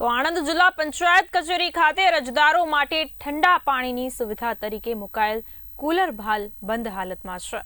તો આણંદ જિલ્લા પંચાયત કચેરી ખાતે અરજદારો માટે ઠંડા પાણીની સુવિધા તરીકે મુકાયેલ કુલર ભાલ બંધ હાલતમાં છે.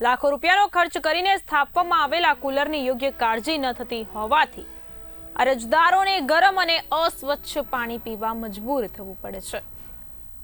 લાખો રૂપિયાનો ખર્ચ કરીને સ્થાપવામાં આવેલા કુલરની યોગ્ય કાળજી ન થતી હોવાથી અરજદારોને ગરમ અને અસ્વચ્છ પાણી પીવા મજબૂર થવું પડે છે.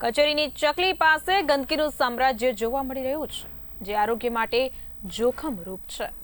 કચેરીની ચકલી પાસે ગંદકીનું સામ્રાજ્ય જોવા મળી રહ્યું છે, જે આરોગ્ય માટે જોખમરૂપ છે.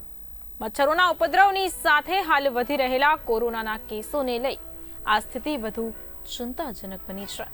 મચ્છરોના ઉપદ્રવની સાથે હાલ વધી રહેલા કોરોનાના કેસોને લઈ આ સ્થિતિ વધુ ચિંતાજનક બની છે.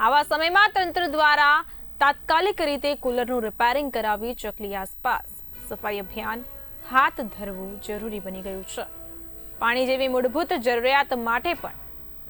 આવા સમયમાં તંત્ર દ્વારા તાત્કાલિક રીતે કુલરનું રિપેરિંગ કરાવી ચકલી આસપાસ સફાઈ અભિયાન હાથ ધરવું જરૂરી બની ગયું છે. પાણી જેવી મૂળભૂત જરૂરિયાત માટે પણ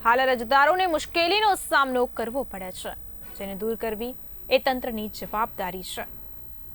હાલ અરજદારોને મુશ્કેલીનો સામનો કરવો પડે છે. જેને દૂર કરવી એ તંત્રની જવાબદારી છે.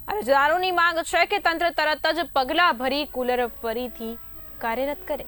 અરજદારોની માંગ છે કે તંત્ર તરત જ પગલાં ભરી કુલર ફરીથી કાર્યરત કરે.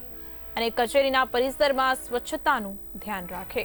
અને કચેરીના પરિસરમાં સ્વચ્છતાનું ધ્યાન રાખે.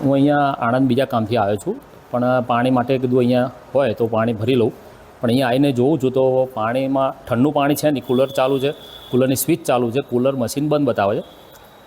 હું અહીંયા આણંદ બીજા કામથી આવ્યો છું. પણ પાણી માટે કીધું અહીંયા હોય તો પાણી ભરી લઉં. પણ અહીંયા આવીને જોઉં છું તો પાણીમાં ઠંડુ પાણી છે નહીં કુલર ચાલુ છે. કુલરની સ્વિચ ચાલુ છે. કુલર મશીન બંધ બતાવે છે.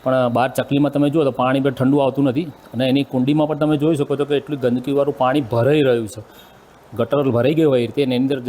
પણ બહાર ચકલીમાં તમે જુઓ તો પાણી બે ઠંડુ આવતું નથી. અને એની કુંડીમાં પણ તમે જોઈ શકો છો કે એટલું ગંદકીવાળું પાણી ભરાઈ રહ્યું છે. ગટર ભરાઈ ગયું હોય એ રીતે એની અંદર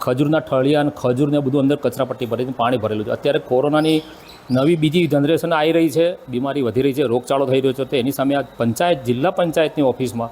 ખજૂરના ઠળિયા અને ખજૂરને બધું અંદર કચરાપટ્ટી ભરીને પાણી ભરેલું છે. અત્યારે કોરોનાની નવી બીજી જનરેશન આવી રહી છે, બીમારી વધી રહી છે, રોગચાળો થઈ રહ્યો છે. તો એની સામે આ પંચાયત, જિલ્લા પંચાયતની ઓફિસમાં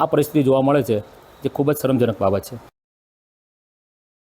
આ પરિસ્થિતિ જોવા મળે છે, જે ખૂબ જ શરમજનક બાબત છે.